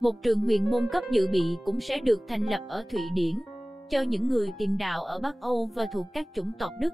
Một trường huyền môn cấp dự bị cũng sẽ được thành lập ở Thụy Điển, cho những người tìm đạo ở Bắc Âu và thuộc các chủng tộc Đức.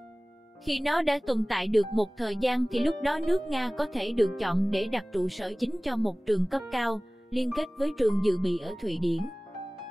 Khi nó đã tồn tại được một thời gian thì lúc đó nước Nga có thể được chọn để đặt trụ sở chính cho một trường cấp cao, liên kết với trường dự bị ở Thụy Điển.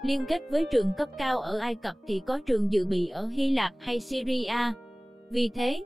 Liên kết với trường cấp cao ở Ai Cập thì có trường dự bị ở Hy Lạp hay Syria. Vì thế,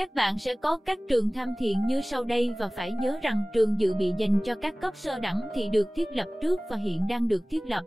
các bạn sẽ có các trường tham thiện như sau đây và phải nhớ rằng trường dự bị dành cho các cấp sơ đẳng thì được thiết lập trước và hiện đang được thiết lập,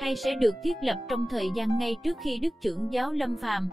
hay sẽ được thiết lập trong thời gian ngay trước khi Đức trưởng giáo lâm phàm.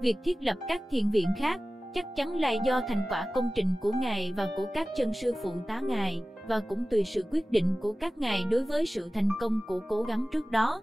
Việc thiết lập các thiền viện khác chắc chắn là do thành quả công trình của Ngài và của các chân sư phụ tá Ngài, và cũng tùy sự quyết định của các Ngài đối với sự thành công của cố gắng trước đó.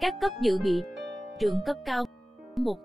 Các cấp dự bị trường cấp cao một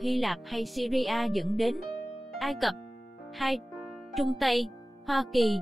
Hy Lạp hay Syria dẫn đến Ai Cập 2. Trung Tây, Hoa Kỳ,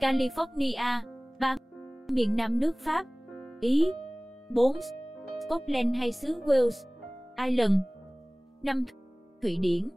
California 3. Miền Nam nước Pháp, Ý 4. Scotland hay xứ Wales, Ireland 5. Thụy Điển,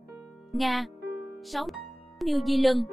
Nga 6. New Zealand,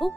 Úc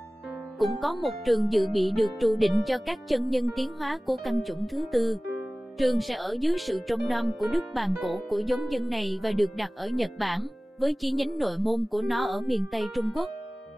Cũng có một trường dự bị được trụ định cho các chân nhân tiến hóa của căn chủng thứ tư Trường sẽ ở dưới sự trông nom của Đức bàn cổ của giống dân này và được đặt ở Nhật Bản với chi nhánh nội môn của nó ở miền Tây Trung Quốc.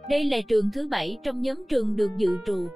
Đây là trường thứ bảy trong nhóm trường được dự trù.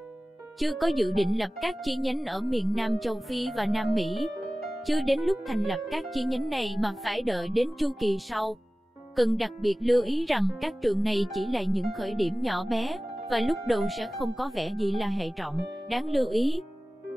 Chưa có dự định lập các chi nhánh ở miền Nam châu Phi và Nam Mỹ. Chưa đến lúc thành lập các chi nhánh này mà phải đợi đến chu kỳ sau. Cần đặc biệt lưu ý rằng các trường này chỉ là những khởi điểm nhỏ bé, và lúc đầu sẽ không có vẻ gì là hệ trọng, đáng lưu ý.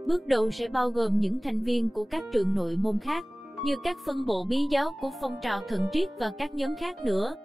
Bước đầu sẽ bao gồm những thành viên của các trường nội môn khác, như các phân bộ bí giáo của phong trào thượng triết và các nhóm khác nữa.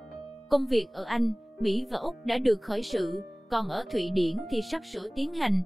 Công việc ở Anh, Mỹ và Úc đã được khởi sự, còn ở Thụy Điển thì sắp sửa tiến hành.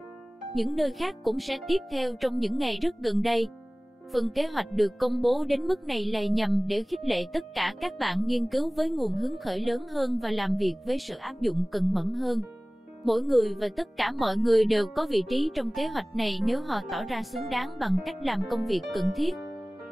Những nơi khác cũng sẽ tiếp theo trong những ngày rất gần đây. Phần kế hoạch được công bố đến mức này là nhằm để khích lệ tất cả các bạn nghiên cứu với nguồn hứng khởi lớn hơn và làm việc với sự áp dụng cần mẫn hơn. Mỗi người và tất cả mọi người đều có vị trí trong kế hoạch này nếu họ tỏ ra xứng đáng bằng cách làm công việc cần thiết.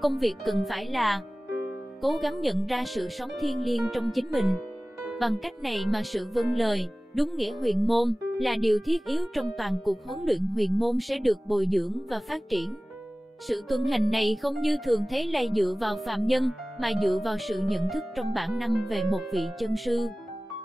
Công việc cần phải là cố gắng nhận ra sự sống thiên liêng trong chính mình. Bằng cách này mà sự vâng lời, đúng nghĩa huyền môn, là điều thiết yếu trong toàn cuộc huấn luyện huyền môn sẽ được bồi dưỡng và phát triển. Sự tuân hành này không như thường thấy là dựa vào phạm nhân, mà dựa vào sự nhận thức trong bản năng về một vị chân sư.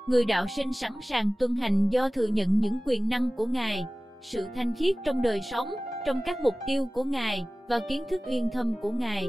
Người đạo sinh sẵn sàng tuân hành do thừa nhận những quyền năng của Ngài, sự thanh khiết trong đời sống, trong các mục tiêu của Ngài và kiến thức uyên thâm của Ngài.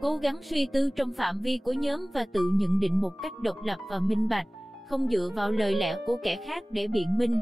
Cố gắng suy tư trong phạm vi của nhóm và tự nhận định một cách độc lập và minh bạch, không dựa vào lời lẽ của kẻ khác để biện minh.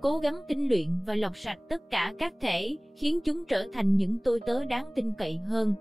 Cố gắng tinh luyện và lọc sạch tất cả các thể, khiến chúng trở thành những tôi tớ đáng tin cậy hơn.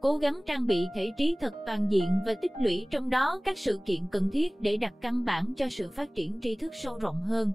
Cố gắng trang bị thể trí thật toàn diện và tích lũy trong đó các sự kiện cần thiết để đặt căn bản cho sự phát triển tri thức sâu rộng hơn.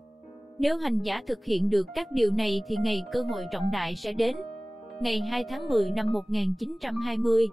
Nếu hành giả thực hiện được các điều này thì ngày cơ hội trọng đại sẽ đến. Ngày 2 tháng 10 năm 1920,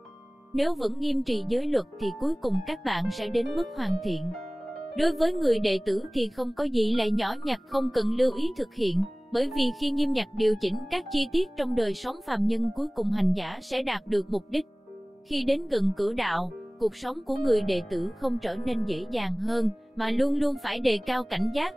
nếu vẫn nghiêm trì giới luật thì cuối cùng các bạn sẽ đến mức hoàn thiện. Đối với người đệ tử thì không có gì là nhỏ nhặt không cần lưu ý thực hiện, bởi vì khi nghiêm nhặt điều chỉnh các chi tiết trong đời sống phàm nhân cuối cùng hành giả sẽ đạt được mục đích. Khi đến gần cửa đạo, cuộc sống của người đệ tử không trở nên dễ dàng hơn, mà luôn luôn phải đề cao cảnh giác,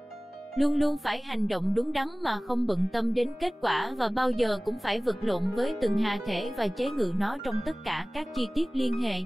luôn luôn phải hành động đúng đắn mà không bận tâm đến kết quả và bao giờ cũng phải vật lộn với từng hà thể và chế ngự nó trong tất cả các chi tiết liên hệ.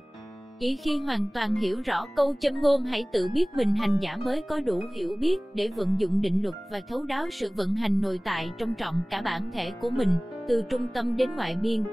Chỉ khi hoàn toàn hiểu rõ câu châm ngôn hãy tự biết mình hành giả mới có đủ hiểu biết để vận dụng định luật và thấu đáo sự vận hành nội tại trong trọng cả bản thể của mình, từ trung tâm đến ngoại biên.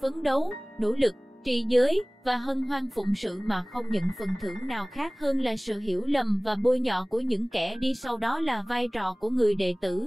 Phấn đấu, nỗ lực, trì giới và hân hoan phụng sự mà không nhận phần thưởng nào khác hơn là sự hiểu lầm và bôi nhọ của những kẻ đi sau đó là vai trò của người đệ tử.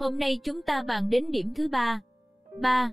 Hôm nay chúng ta bàn đến điểm thứ ba. 3.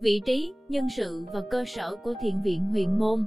Vị trí, nhân sự và cơ sở của thiện viện huyền môn.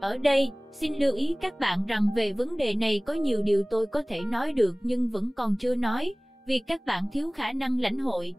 Ở đây, xin lưu ý các bạn rằng về vấn đề này có nhiều điều tôi có thể nói được nhưng vẫn còn chưa nói, vì các bạn thiếu khả năng lãnh hội.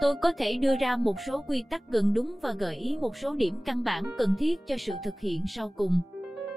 Tôi có thể đưa ra một số quy tắc gần đúng và gợi ý một số điểm căn bản cần thiết cho sự thực hiện sau cùng.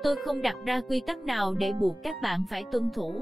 Tôi không đặt ra quy tắc nào để buộc các bạn phải tuân thủ.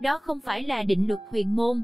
Đó không phải là định luật huyền môn.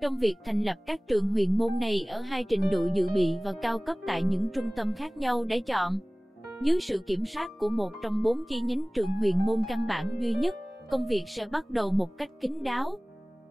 Trong việc thành lập các trường huyền môn này ở hai trình độ dự bị và cao cấp tại những trung tâm khác nhau để chọn, dưới sự kiểm soát của một trong bốn chi nhánh trường huyền môn căn bản duy nhất, công việc sẽ bắt đầu một cách kín đáo,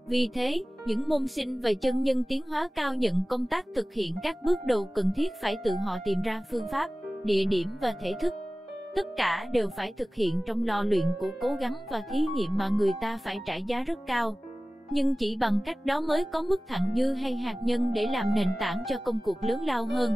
vì thế, những môn sinh và chân nhân tiến hóa cao nhận công tác thực hiện các bước đầu cần thiết phải tự họ tìm ra phương pháp, địa điểm và thể thức. Tất cả đều phải thực hiện trong lò luyện của cố gắng và thí nghiệm mà người ta phải trả giá rất cao. Nhưng chỉ bằng cách đó mới có mức thặng dư hay hạt nhân để làm nền tảng cho công cuộc lớn lao hơn.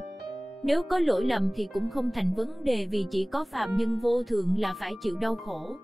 Nếu có lỗi lầm thì cũng không thành vấn đề vì chỉ có phàm nhân vô thường là phải chịu đau khổ.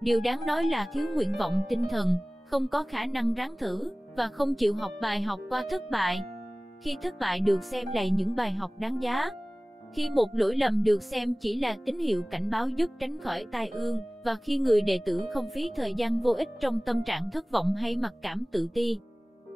Điều đáng nói là thiếu nguyện vọng tinh thần, không có khả năng ráng thử, và không chịu học bài học qua thất bại. Khi thất bại được xem là những bài học đáng giá. Khi một lỗi lầm được xem chỉ là tín hiệu cảnh báo giúp tránh khỏi tai ương, và khi người đệ tử không phí thời gian vô ích trong tâm trạng thất vọng hay mặc cảm tự ti,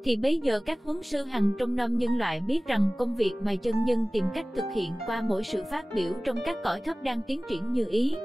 thì bây giờ các huấn sư hằng trong năm nhân loại biết rằng công việc mà chân nhân tìm cách thực hiện qua mỗi sự phát biểu trong các cõi thấp đang tiến triển như ý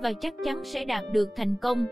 và chắc chắn sẽ đạt được thành công.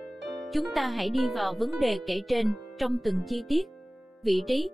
Chúng ta hãy đi vào vấn đề kể trên trong từng chi tiết. Vị trí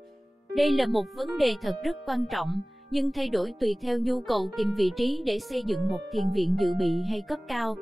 Đây là một vấn đề thật rất quan trọng, nhưng thay đổi tùy theo nhu cầu tìm vị trí để xây dựng một thiền viện dự bị hay cấp cao.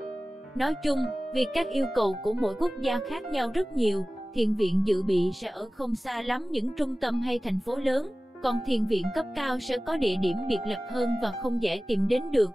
Nói chung, vì các yêu cầu của mỗi quốc gia khác nhau rất nhiều, thiền viện dự bị sẽ ở không xa lắm những trung tâm hay thành phố lớn, còn thiền viện cấp cao sẽ có địa điểm biệt lập hơn và không dễ tìm đến được.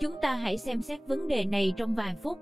Chúng ta hãy xem xét vấn đề này trong vài phút.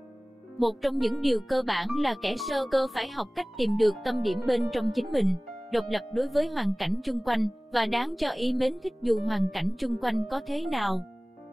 Một trong những điều cơ bản là kẻ sơ cơ phải học cách tìm được tâm điểm bên trong chính mình, độc lập đối với hoàn cảnh chung quanh, và đáng cho y mến thích dù hoàn cảnh chung quanh có thế nào.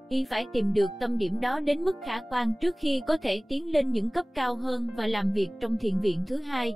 Y phải tìm được tâm điểm đó đến mức khả quan trước khi có thể tiến lên những cấp cao hơn và làm việc trong thiền viện thứ hai.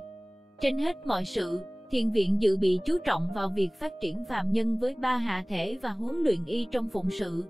Trên hết mọi sự, thiền viện dự bị chú trọng vào việc phát triển phạm nhân với ba hạ thể và huấn luyện y trong phụng sự.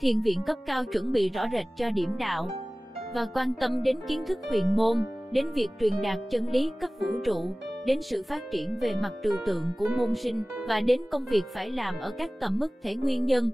Thiền viện cấp cao chuẩn bị rõ rệt cho điểm đạo và quan tâm đến kiến thức huyền môn, đến việc truyền đạt chân lý cấp vũ trụ, đến sự phát triển về mặt trừu tượng của môn sinh và đến công việc phải làm ở các tầm mức thể nguyên nhân.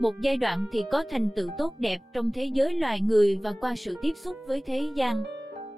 Một giai đoạn thì có thành tựu tốt đẹp trong thế giới loài người và qua sự tiếp xúc với thế gian.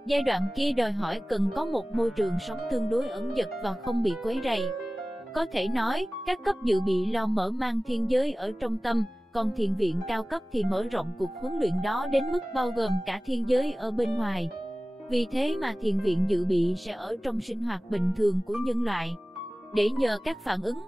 Giai đoạn kia đòi hỏi cần có một môi trường sống tương đối ẩn dật và không bị quấy rầy. Có thể nói, các cấp dự bị lo mở mang thiên giới ở trong tâm, còn thiền viện cao cấp thì mở rộng cuộc huấn luyện đó đến mức bao gồm cả thiên giới ở bên ngoài. Vì thế mà thiền viện dự bị sẽ ở trong sinh hoạt bình thường của nhân loại. Để nhờ các phản ứng,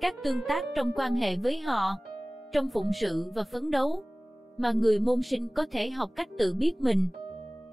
các tương tác trong quan hệ với họ, trong phụng sự và phấn đấu, mà người môn sinh có thể học cách tự biết mình.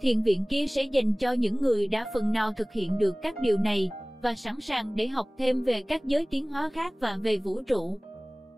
Thiền viện kia sẽ dành cho những người đã phần nào thực hiện được các điều này, và sẵn sàng để học thêm về các giới tiến hóa khác và về vũ trụ.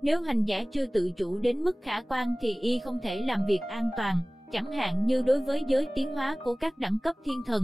Nếu hành giả chưa tự chủ đến mức khả quan thì y không thể làm việc an toàn, chẳng hạn như đối với giới tiến hóa của các đẳng cấp thiên thần.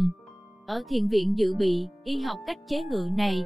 Ở thiền viện dự bị, y học cách chế ngự này.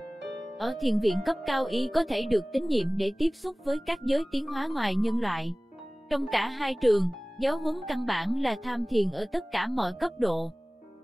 Ở thiền viện cấp cao y có thể được tín nhiệm để tiếp xúc với các giới tiến hóa ngoài nhân loại. Trong cả hai trường, giáo huấn căn bản là tham thiền ở tất cả mọi cấp độ.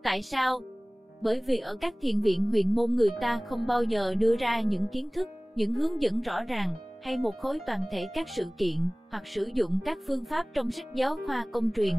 Tại sao? Bởi vì ở các thiền viện huyền môn người ta không bao giờ đưa ra những kiến thức, những hướng dẫn rõ ràng, hay một khối toàn thể các sự kiện, hoặc sử dụng các phương pháp trong sách giáo khoa công truyền.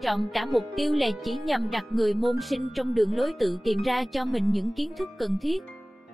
Chọn cả mục tiêu là chỉ nhằm đặt người môn sinh trong đường lối tự tìm ra cho mình những kiến thức cần thiết.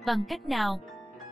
Bằng cách nào?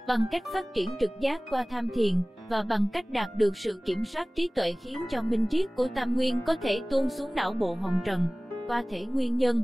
Bằng cách phát triển trực giác qua tham thiền, và bằng cách đạt được sự kiểm soát trí tuệ khiến cho minh triết của tam nguyên có thể tuôn xuống não bộ hồng trần, qua thể nguyên nhân.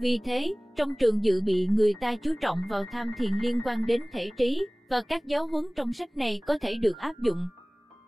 Vì thế, trong trường dự bị người ta chú trọng vào tham thiền liên quan đến thể trí, và các giáo huấn trong sách này có thể được áp dụng.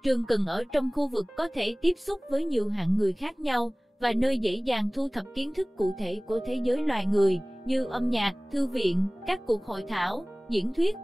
Trường cần ở trong khu vực có thể tiếp xúc với nhiều hạng người khác nhau, và nơi dễ dàng thu thập kiến thức cụ thể của thế giới loài người, như âm nhạc, thư viện, các cuộc hội thảo, diễn thuyết.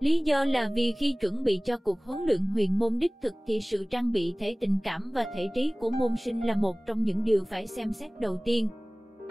Lý do là vì khi chuẩn bị cho cuộc huấn luyện huyền môn đích thực thì sự trang bị thể tình cảm và thể trí của môn sinh là một trong những điều phải xem xét đầu tiên.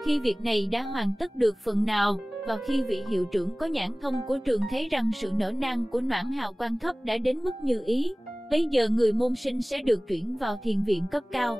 Khi việc này đã hoàn tất được phần nào, và khi vị hiệu trưởng có nhãn thông của trường thấy rằng sự nở nang của noãn hào quan thấp đã đến mức như ý, bây giờ người môn sinh sẽ được chuyển vào thiền viện cấp cao.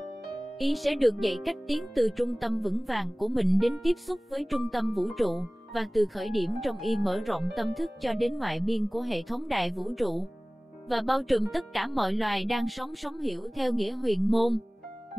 Ý sẽ được dạy cách tiến từ trung tâm vững vàng của mình đến tiếp xúc với trung tâm vũ trụ, và từ khởi điểm trong y mở rộng tâm thức cho đến ngoại biên của hệ thống đại vũ trụ, và bao trùm tất cả mọi loài đang sống sống hiểu theo nghĩa huyền môn.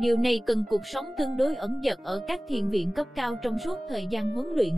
Điều này cần cuộc sống tương đối ẩn dật ở các thiền viện cấp cao trong suốt thời gian huấn luyện.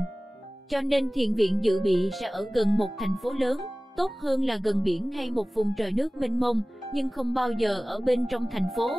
Cho nên thiền viện dự bị sẽ ở gần một thành phố lớn, tốt hơn là gần biển hay một vùng trời nước mênh mông, nhưng không bao giờ ở bên trong thành phố.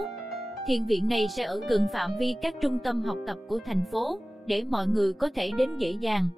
Thiền viện này sẽ ở gần phạm vi các trung tâm học tập của thành phố, để mọi người có thể đến dễ dàng.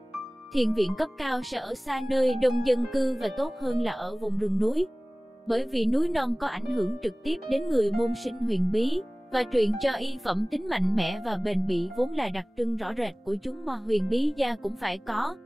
thiền viện cấp cao sẽ ở xa nơi đông dân cư và tốt hơn là ở vùng rừng núi. Bởi vì núi non có ảnh hưởng trực tiếp đến người môn sinh huyền bí, và truyền cho y phẩm tính mạnh mẽ và bền bỉ vốn là đặc trưng rõ rệt của chúng mà huyền bí gia cũng phải có.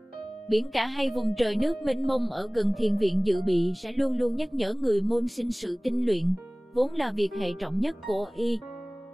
Biển cả hay vùng trời nước mênh mông ở gần thiền viện dự bị sẽ luôn luôn nhắc nhở người môn sinh sự tinh luyện, vốn là việc hệ trọng nhất của y.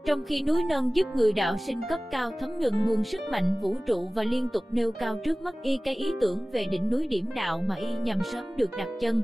Trong khi núi non giúp người đạo sinh cấp cao thấm nhuần nguồn sức mạnh vũ trụ và liên tục nêu cao trước mắt y cái ý tưởng về đỉnh núi điểm đạo mà y nhằm sớm được đặt chân.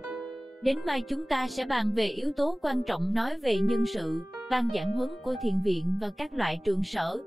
Đến mai chúng ta sẽ bàn về yếu tố quan trọng nói về nhân sự, ban giảng huấn của thiền viện và các loại trường sở.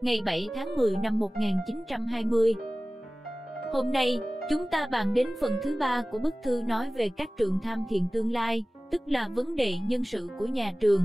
Ngày 7 tháng 10 năm 1920 Hôm nay, chúng ta bàn đến phần thứ ba của bức thư nói về các trường tham thiền tương lai, tức là vấn đề nhân sự của nhà trường.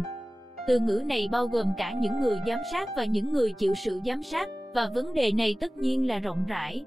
Từ ngữ này bao gồm cả những người giám sát và những người chịu sự giám sát, và vấn đề này tất nhiên là rộng rãi.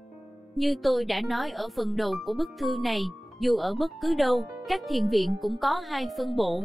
Như tôi đã nói ở phần đầu của bức thư này, dù ở bất cứ đâu, các thiền viện cũng có hai phân bộ.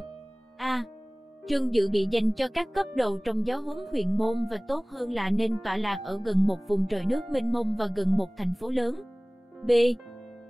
A. Trường dự bị dành cho các cấp đầu trong giáo huấn huyền môn và tốt hơn là nên tọa lạc ở gần một vùng trời nước mênh mông và gần một thành phố lớn. B.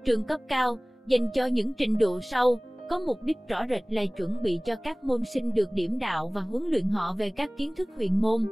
Trường cấp cao, dành cho những trình độ sau, có mục đích rõ rệt là chuẩn bị cho các môn sinh được điểm đạo và huấn luyện họ về các kiến thức huyền môn.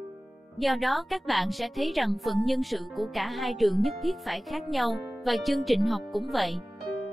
Do đó các bạn sẽ thấy rằng phần nhân sự của cả hai trường nhất thiết phải khác nhau, và chương trình học cũng vậy.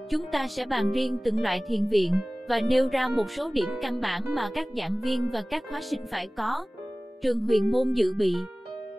Chúng ta sẽ bàn riêng từng loại thiền viện, và nêu ra một số điểm căn bản mà các giảng viên và các khóa sinh phải có. Trường huyền môn dự bị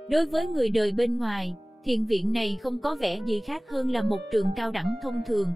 Đối với người đời bên ngoài, thiền viện này không có vẻ gì khác hơn là một trường cao đẳng thông thường.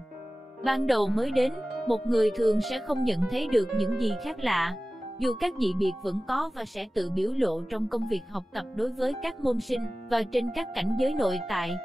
Ban đầu mới đến, một người thường sẽ không nhận thấy được những gì khác lạ, dù các dị biệt vẫn có và sẽ tự biểu lộ trong công việc học tập đối với các môn sinh và trên các cảnh giới nội tại.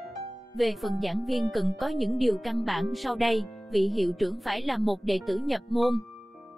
Về phần giảng viên cần có những điều căn bản sau đây, vị hiệu trưởng phải là một đệ tử nhập môn.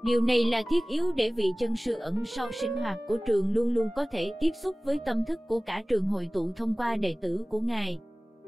Điều này là thiết yếu để vị chân sư ẩn sau sinh hoạt của trường luôn luôn có thể tiếp xúc với tâm thức của cả trường hội tụ thông qua đệ tử của ngài.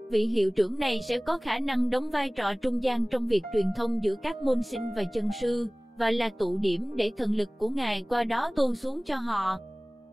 Vị hiệu trưởng này sẽ có khả năng đóng vai trò trung gian trong việc truyền thông giữa các môn sinh và chân sư, và là tụ điểm để thần lực của ngài qua đó tuôn xuống cho họ.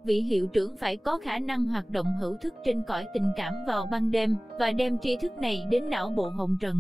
Vị hiệu trưởng phải có khả năng hoạt động hữu thức trên cõi tình cảm vào ban đêm và đem tri thức này đến não bộ hồng trần.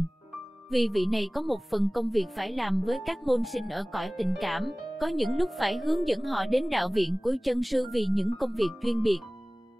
Vì vị này có một phần công việc phải làm với các môn sinh ở cõi tình cảm, có những lúc phải hướng dẫn họ đến đạo viện của chân sư vì những công việc chuyên biệt.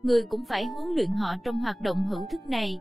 Người cũng phải huấn luyện họ trong hoạt động hữu thức này.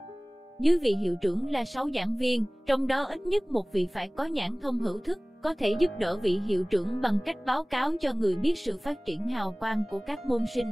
Dưới vị hiệu trưởng là 6 giảng viên, trong đó ít nhất một vị phải có nhãn thông hữu thức, có thể giúp đỡ vị hiệu trưởng bằng cách báo cáo cho người biết sự phát triển hào quang của các môn sinh.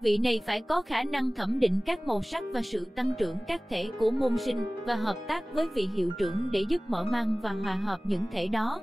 Vị này phải có khả năng thẩm định các màu sắc và sự tăng trưởng các thể của môn sinh và hợp tác với vị hiệu trưởng để giúp mở mang và hòa hợp những thể đó.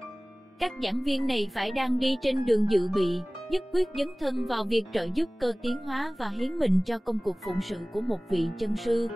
Các giảng viên này phải đang đi trên đường dự bị, nhất quyết dấn thân vào việc trợ giúp cơ tiến hóa và hiến mình cho công cuộc phụng sự của một vị chân sư.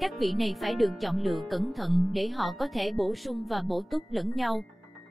Các vị này phải được chọn lựa cẩn thận để họ có thể bổ sung và bổ túc lẫn nhau.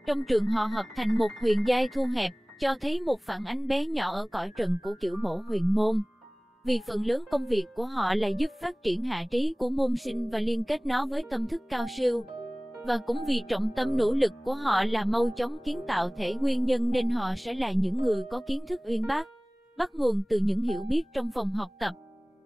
Trong trường họ hợp thành một huyền giai thu hẹp, cho thấy một phản ánh bé nhỏ ở cõi trần của kiểu mẫu huyền môn vì phần lớn công việc của họ là giúp phát triển hạ trí của môn sinh và liên kết nó với tâm thức cao siêu. Và cũng vì trọng tâm nỗ lực của họ là mau chóng kiến tạo thể nguyên nhân nên họ sẽ là những người có kiến thức uyên bác, bắt nguồn từ những hiểu biết trong phòng học tập,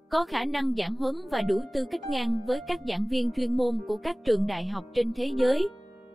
có khả năng giảng huấn và đủ tư cách ngang với các giảng viên chuyên môn của các trường đại học trên thế giới.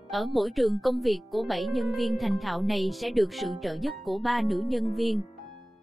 Ở mỗi trường công việc của 7 nhân viên thành thạo này sẽ được sự trợ giúp của ba nữ nhân viên.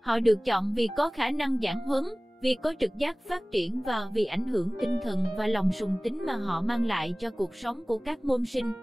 Họ được chọn vì có khả năng giảng huấn, vì có trực giác phát triển và vì ảnh hưởng tinh thần và lòng sùng tính mà họ mang lại cho cuộc sống của các môn sinh.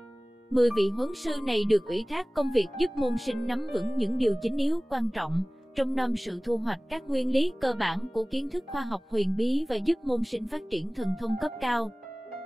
Mười vị huấn sư này được ủy thác công việc giúp môn sinh nắm vững những điều chính yếu quan trọng, trong năm sự thu hoạch các nguyên lý cơ bản của kiến thức khoa học huyền bí và giúp môn sinh phát triển thần thông cấp cao.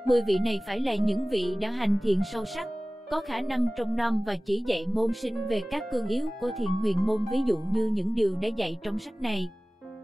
Mười vị này phải là những vị đã hành thiện sâu sắc, có khả năng trong năm và chỉ dạy môn sinh về các cương yếu của thiền huyền môn ví dụ như những điều đã dạy trong sách này.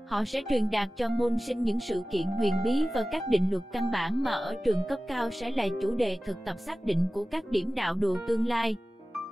Họ sẽ truyền đạt cho môn sinh những sự kiện huyền bí và các định luật căn bản mà ở trường cấp cao sẽ là chủ đề thực tập xác định của các điểm đạo đồ tương lai.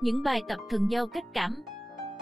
Những bài tập thần giao cách cảm,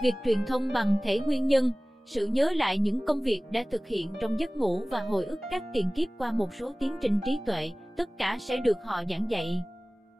việc truyền thông bằng thể nguyên nhân, sự nhớ lại những công việc đã thực hiện trong giấc ngủ và hồi ức các tiền kiếp qua một số tiến trình trí tuệ, tất cả sẽ được họ giảng dạy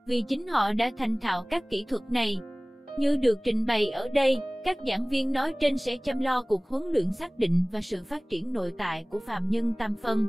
vì chính họ đã thành thạo các kỹ thuật này. Như được trình bày ở đây, các giảng viên nói trên sẽ chăm lo cuộc huấn luyện xác định và sự phát triển nội tại của phạm nhân tam phân.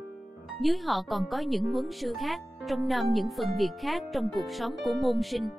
Dưới họ còn có những huấn sư khác, trong năm những phần việc khác trong cuộc sống của môn sinh.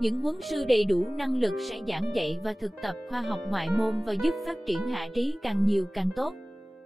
Những huấn sư đầy đủ năng lực sẽ giảng dạy và thực tập khoa học ngoại môn và giúp phát triển hạ trí càng nhiều càng tốt.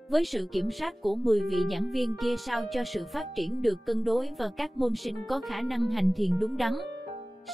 Với sự kiểm soát của 10 vị giảng viên kia sao cho sự phát triển được cân đối và các môn sinh có khả năng hành thiền đúng đắn.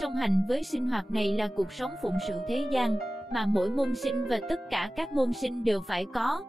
Song hành với sinh hoạt này là cuộc sống phụng sự thế gian, mà mỗi môn sinh và tất cả các môn sinh đều phải có.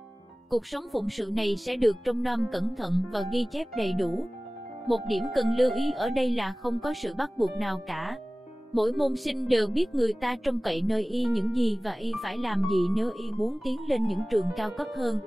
Cuộc sống phụng sự này sẽ được trông nom cẩn thận và ghi chép đầy đủ. Một điểm cần lưu ý ở đây là không có sự bắt buộc nào cả. Mỗi môn sinh đều biết người ta trông cậy nơi y những gì và y phải làm gì nếu y muốn tiến lên những trường cao cấp hơn.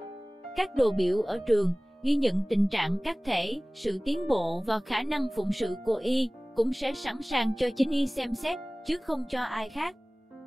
Các đồ biểu ở trường ghi nhận tình trạng các thể, sự tiến bộ và khả năng phụng sự của y cũng sẽ sẵn sàng cho chính y xem xét, chứ không cho ai khác.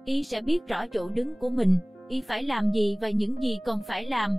Y sẽ biết rõ chỗ đứng của mình, y phải làm gì và những gì còn phải làm.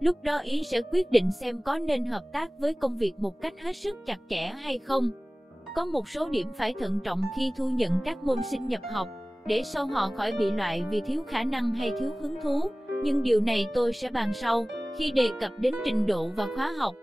Lúc đó y sẽ quyết định xem có nên hợp tác với công việc một cách hết sức chặt chẽ hay không. Có một số điểm phải thận trọng khi thu nhận các môn sinh nhập học, để sau họ khỏi bị loại vì thiếu khả năng hay thiếu hứng thú, nhưng điều này tôi sẽ bàn sau, khi đề cập đến trình độ và khóa học.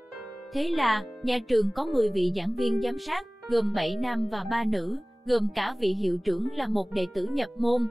Thế là, nhà trường có 10 vị giảng viên giám sát, gồm 7 nam và 3 nữ, gồm cả vị hiệu trưởng là một đệ tử nhập môn.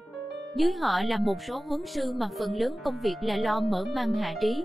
Dưới họ là một số huấn sư mà phần lớn công việc là lo mở mang hạ trí,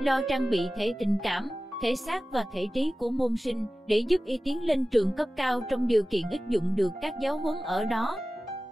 lo trang bị thể tình cảm, thể xác và thể trí của môn sinh để giúp y tiến lên trường cấp cao trong điều kiện ít dụng được các giáo huấn ở đó.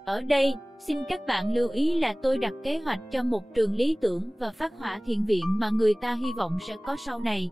Ở đây, xin các bạn lưu ý là tôi đặt kế hoạch cho một trường lý tưởng và phát hỏa thiện viện mà người ta hy vọng sẽ có sau này.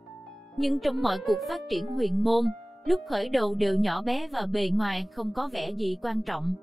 Nhưng trong mọi cuộc phát triển huyền môn, lúc khởi đầu đều nhỏ bé và bề ngoài không có vẻ gì quan trọng.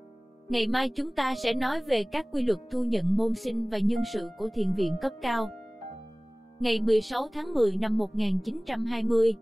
Ngày mai chúng ta sẽ nói về các quy luật thu nhận môn sinh và nhân sự của thiền viện cấp cao ngày 16 tháng 10 năm 1920.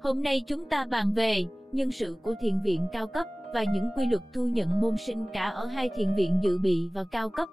Hôm nay chúng ta bàn về nhân sự của thiền viện cao cấp và những quy luật thu nhận môn sinh cả ở hai thiền viện dự bị và cao cấp.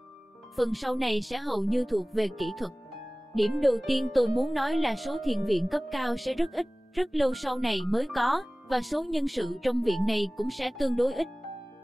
Phần sau này sẽ hầu như thuộc về kỹ thuật. Điểm đầu tiên tôi muốn nói là số thiền viện cấp cao sẽ rất ít, rất lâu sau này mới có, và số nhân sự trong viện này cũng sẽ tương đối ít.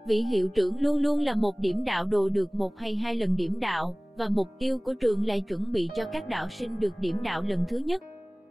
Vị hiệu trưởng luôn luôn là một điểm đạo đồ được một hay hai lần điểm đạo, và mục tiêu của trường là chuẩn bị cho các đạo sinh được điểm đạo lần thứ nhất.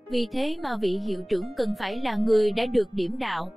Vì thế mà vị hiệu trưởng cần phải là người đã được điểm đạo.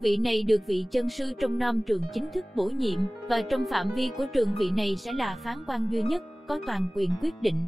Vị này được vị chân sư trong nam trường chính thức bổ nhiệm, và trong phạm vi của trường vị này sẽ là phán quan duy nhất, có toàn quyền quyết định.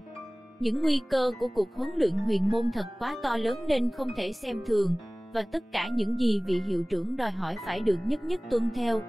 Những nguy cơ của cuộc huấn luyện huyền môn thật quá to lớn nên không thể xem thường, và tất cả những gì vị hiệu trưởng đòi hỏi phải được nhất nhất tuân theo.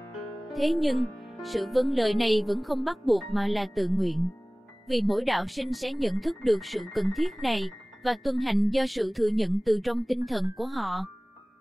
Thế nhưng, sự vâng lời này vẫn không bắt buộc mà là tự nguyện vì mỗi đạo sinh sẽ nhận thức được sự cần thiết này và tuân hành do sự thừa nhận từ trong tinh thần của họ.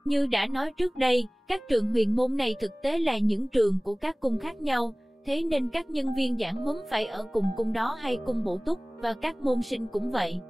Như đã nói trước đây, các trường huyền môn này thực tế là những trường của các cung khác nhau, thế nên các nhân viên giảng huấn phải ở cùng cung đó hay cung bổ túc, và các môn sinh cũng vậy.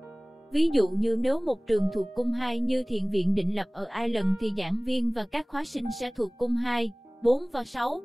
Ví dụ như nếu một trường thuộc cung 2 như thiện viện định lập ở Ireland thì giảng viên và các khóa sinh sẽ thuộc cung 2, 4 và 6.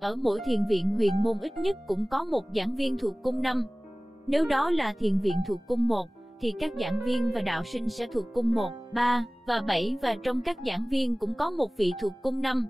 Ở mỗi thiền viện huyền môn ít nhất cũng có một giảng viên thuộc cung 5, nếu đó là thiền viện thuộc cung 1, thì các giảng viên và đạo sinh sẽ thuộc cung 1, 3 và 7 và trong các giảng viên cũng có một vị thuộc cung 5.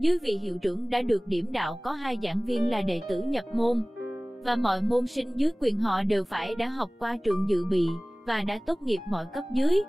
Dưới vị hiệu trưởng đã được điểm đạo có hai giảng viên là đệ tử nhập môn, và mọi môn sinh dưới quyền họ đều phải đã học qua trường dự bị và đã tốt nghiệp mọi cấp dưới.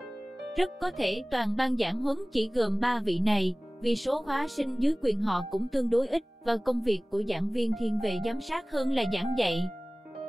Rất có thể toàn ban giảng huấn chỉ gồm 3 vị này, vì số khóa sinh dưới quyền họ cũng tương đối ít và công việc của giảng viên thiên về giám sát hơn là giảng dạy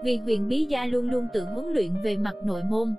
vì huyền bí gia luôn luôn tự huấn luyện về mặt nội môn,